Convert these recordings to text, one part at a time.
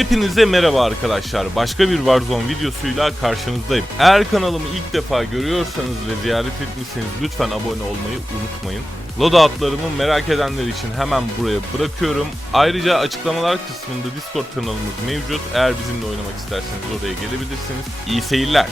Hepinize merhaba arkadaşlar. Başka bir Warzone videosuyla karşınızdayım. Eğer kanalımı ilk defa görüyorsanız ve ziyaret etmişseniz lütfen abone olmayı unutmayın. Loadoutlarımı merak edenler için hemen buraya bırakıyorum. Ayrıca açıklamalar kısmında Discord kanalımız mevcut. Eğer bizimle oynamak isterseniz oraya gelebilirsiniz. İyi seyirler.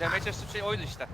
Demeye çalıştığım şey oydu işte.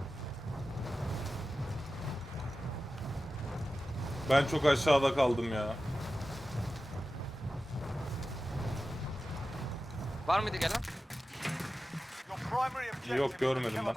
Ben çok aşağıda kaldım ya. Var mıydı gelen? Yok, görmedim ben.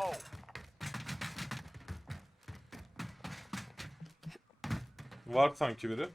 Var sanki biri.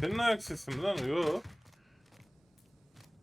Senin ayak sesin mi lan? Yok.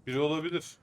Biri olabilir.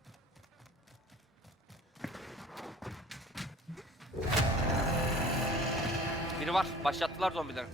Biri var. Başlattılar zombileri.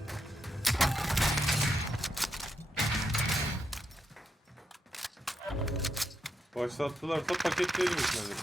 Başlattılarsa paketleyelim hükmeleri.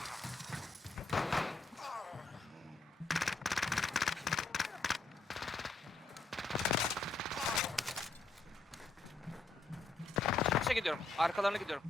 Çıkışa gidiyorum. Arkalarına gidiyorum.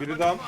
Biri down.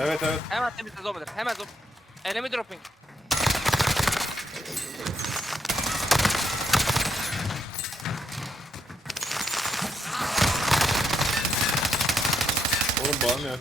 Evet evet. Hemen temizle zombileri. Hemen zombi. Enemy dropping. Oğlum bana ne?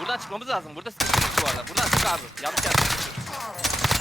Buradan çıkmamız lazım. Burada sıkıntı yok bu arada. Buradan çık abi. Yanlış yerden çıkıyorsun.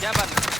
Gel benimle.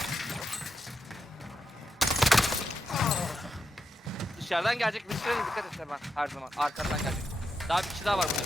Dışarıdan gelecek süreye dikkat et hemen her zaman. Arkadan gelecek. Daha bir kişi daha var burada.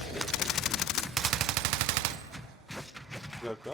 Bir dakika.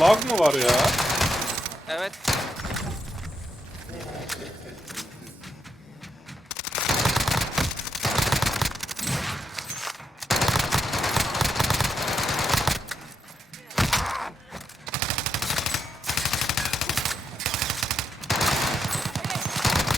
Lag mı var ya? Evet.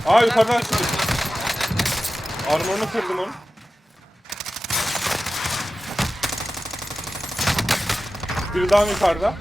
Aa yukarıdan çıktı. Armorunu kırdım onu. Biri down yukarıda.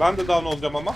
Ben de down olacağım ama.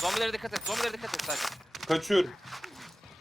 Zombilere dikkat et. Zombilere dikkat et sadece. Kaçıyorum.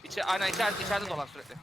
İçe, aynen içeride, içeride dolan sürekli.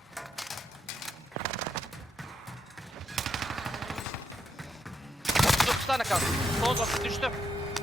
Dokuz tane kaldı. Son zombi düştü.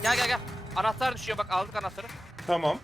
Gel gel gel. Anahtar düşüyor bak aldık anahtarı. Tamam.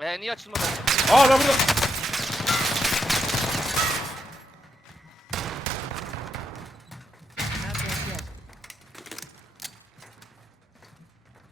Ee, niye açılmadı? Aa adam burada.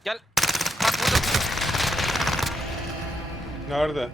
Gel. Bak burada. Nerede?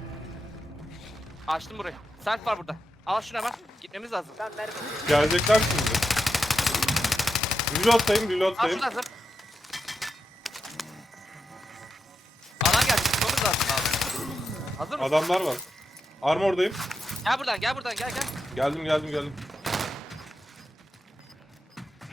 Açtım burayı. Self var burada. Al şunu hemen. Gitmemiz lazım. Gelecekler şimdi. Reload'dayım, Al reload'dayım. şunu hazır. Hazır mısın? Adamlar var. Armordayım. Gel buradan gel buradan gel gel. Geldim geldim geldim.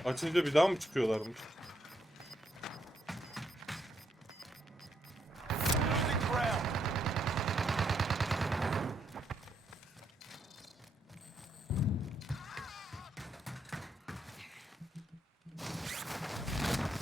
Açınca bir daha mı çıkıyorlarmış?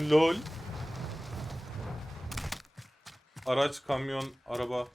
LOL. Araç, kamyon, araba.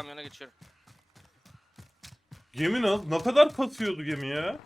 Kamyona geçiyorum. Gemi ne, ne kadar kasıyordu gemi ya?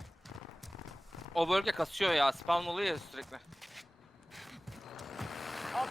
O bölge kasıyor ya. Spawn oluyor ya sürekli.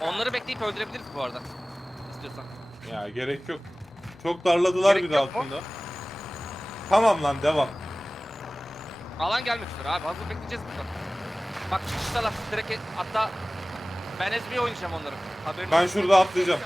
Onları bekleyip öldürebiliriz bu arada. İstiyorsan. Ya gerek yok. Çok darladılar Gerek bir de yok mu? altında. Tamam lan devam. Alan gelmek üzere abi. Hazır bekleyeceğiz burada. Bak çıkıştalar. Direkt hatta ben SB oynayacağım onları. Haberin Ben olsun. şurada atlayacağım.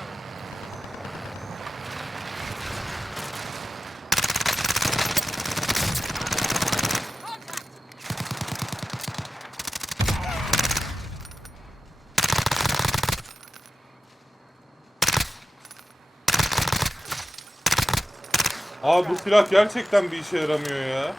Abi bu silah gerçekten bir işe yaramıyor ya.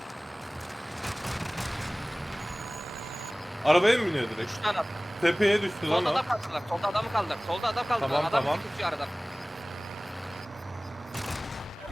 Arabaya mı biniyor direkt? 3 tane at. Tepeye düştü lan Solda o. adam kaldırdılar. Solda adamı kaldırdılar. Solda adam kaldırdılar. Tamam, adam tamam. tutuyor aradan.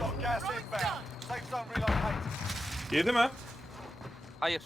Got gas inbound. Safe zone relocated. Yedi mi? Hayır.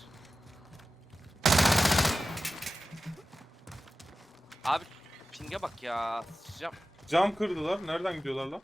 Abi pinge bak ya. Sıçacağım. Cam kırdılar. Nereden gidiyorlar lan?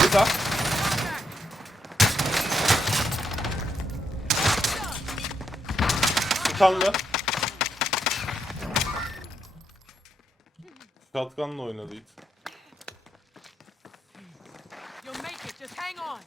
Burada. Tutanlı. Shotgun'la oynadı it. You'll make it. Just hang on.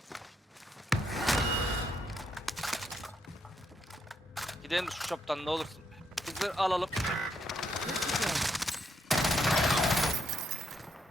Gidelim şu shop'tan ne olursun. Bizi alalım.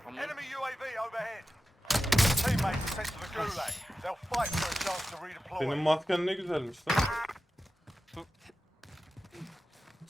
Enemy UAV overhead. Teammates sent to the gulag. They'll fight for a chance to redeploy. Senin masken ne güzelmiş lan.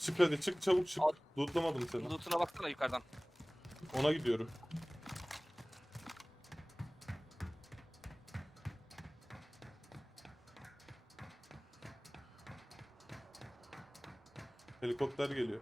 Çık hadi çık çabuk çık. Al. Lootlamadım seni. Loot'una baksana yukarıdan. Ona gidiyorum. Helikopter geliyor.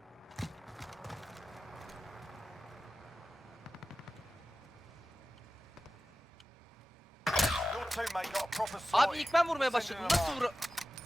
Abi ilk ben vurmaya başladım. Nasıl vur...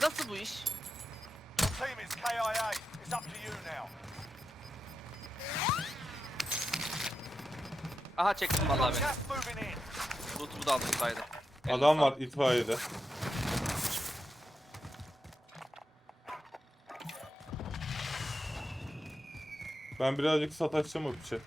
Nasıl bu iş? It's up to you now. Aha çektim vallahi moving in. Loot'umu da aldım. Eline Adam var itfaiyede. Ben birazcık sataşacağım o piçe.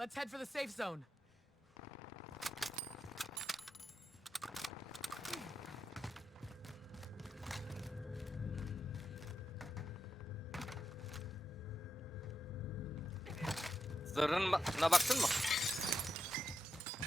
Let's head for the safe zone. Zırhına baktın mı?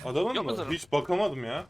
Adamın Yok mu mı? zırhın? Hiç bakamadım ya.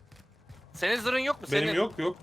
Senin zırhın yok mu? Benim Senin. yok yok.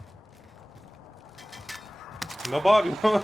Ne bağırıyor?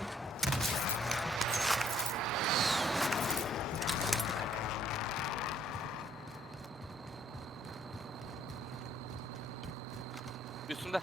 Üstünde.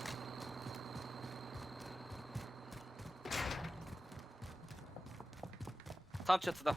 Tam çatıda.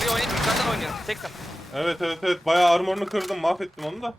Yukarıya oynayıp yukarıdan oynayalım. Tekrar. evet evet evet bayağı armorunu kırdım mahvettim onu da.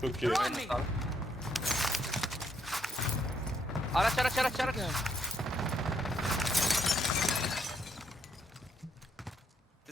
Çok iyi. Araç araç araç araç.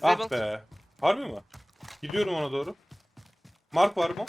Ah Disabled. be. Harbi mi? Gidiyorum ona doğru. Mark var mı?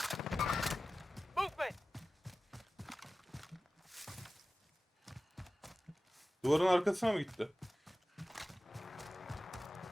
Duvarın arkasına mı gitti?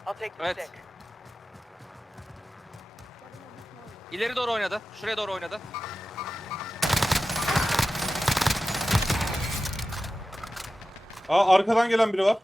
I'll take the Evet. stick. İleri doğru oynadı. Şuraya doğru oynadı. Aa arkadan gelen biri var.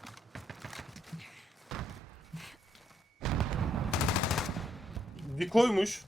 Dikoymuş.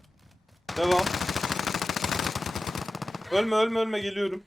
Devam. Ölme ölme ölme geliyorum.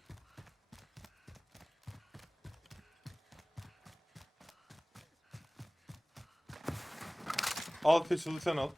Al keşili sen al.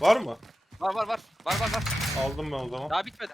Var mı? Var var var. Var var var. Aldım ben o zaman. Daha bitmedi.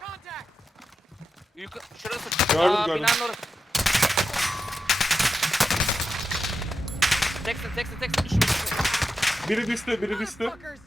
Contact. Yukarı, şurası. Gördüm, Aa, gördüm. Binanın orası. Teksin teksin teksin düşme düşme. Biri düştü, biri düştü. Motherfuckers.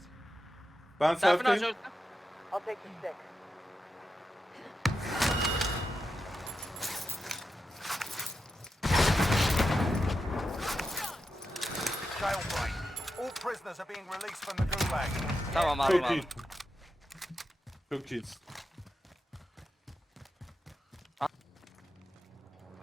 Ben Serpin selfie'yim. ağacı öldü. I'll take the stick. Jailbreak. All prisoners are being released from the gulag. Tamam aldım Çok aldım. iyi. Çok iyisin.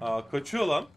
Aa kaçıyor lan.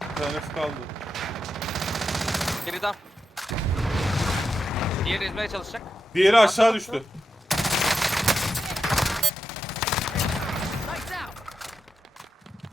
Bir tanesi kaldı. Biri daha. Diğeri ezmeye çalışacak. Diğeri aşağı düştü.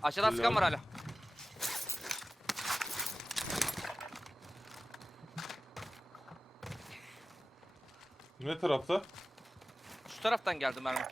Aşağıdan sıkan var hala. Ne tarafta? Şu taraftan geldi mermi.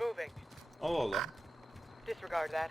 Moving. Allah Allah. Disregard that.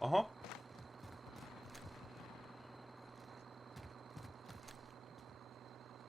Aha.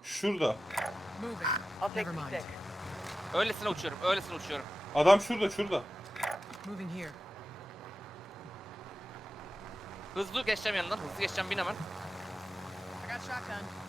Şurada. Moving. I'll take Never the mind. stick. Öylesine uçuyorum, öylesine uçuyorum. Adam şurada şurada. Moving here. Hızlı geçeceğim yanından, hızlı geçeceğim bin hemen. I got shotgun.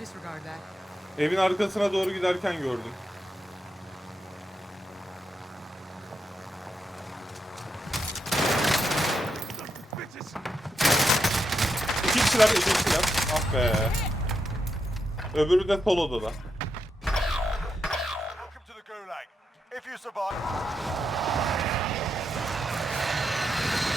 Disregard that. Evin arkasına doğru giderken gördüm. İki kişiler, iki kişiler. Ah be. Öbürü de sol odada.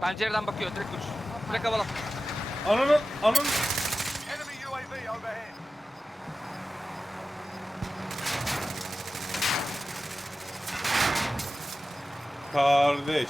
Pencereden bakıyor. Direkt uç. Direkt havala. Ananın, anın. Kardeş.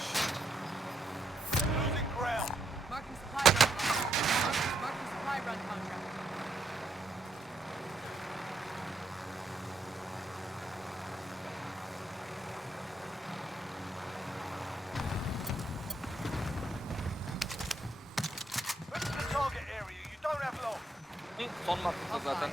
Son maddesi zaten.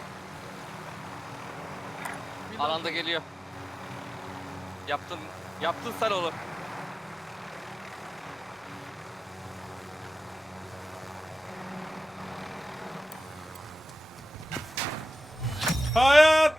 Alanda geliyor. Yaptın. Yaptın sen oğlum. Hayır.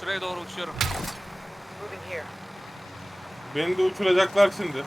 Şuraya doğru uçuyorum. Beni de uçuracaklar şimdi.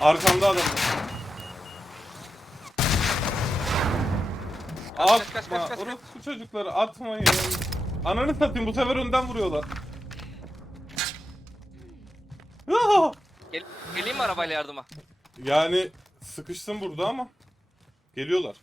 Arkamda adam. Kaç, kaç, kaç, Atma. kaç, kaç. Orospu çocukları atmayın. Ananı satayım bu sefer önden vuruyorlar. Ah! Gel, geleyim mi arabayla yardıma? Yani sıkıştım burada ama geliyorlar.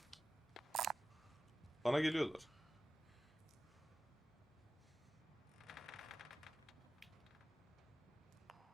Bana geliyorlar.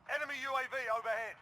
Enemy UAV overhead.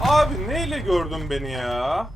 Abi neyle gördün beni ya?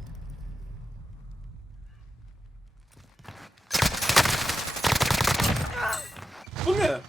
Bu ne?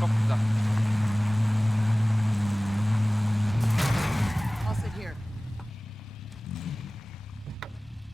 Çok güzel. I'll sit here.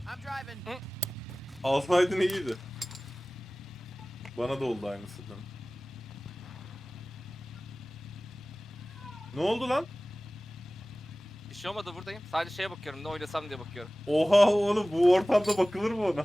I'm driving. Alsaydın iyiydi. Bana da oldu aynısı. Ne oldu lan? Bir şey olmadı buradayım. Sadece şeye bakıyorum. Ne oynasam diye bakıyorum. Oha oğlum bu ortamda bakılır mı ona? I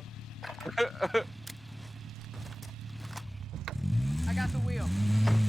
got the wheel.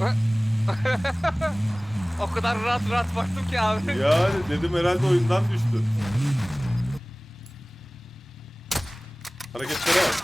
O kadar rahat rahat baktım ki abi. Yani dedim herhalde oyundan düştü. Hareketlere bak.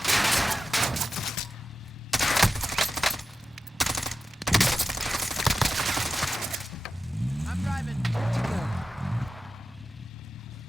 I'm driving. Lol. Contact! Only to the left. Ah be. You are one of ten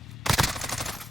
remaining. They hit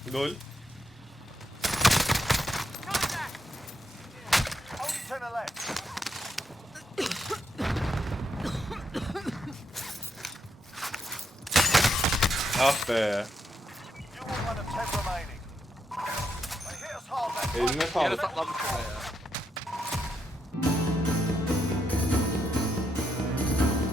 us hard that time. Eline Yere sağlık. saklanmış burada ya.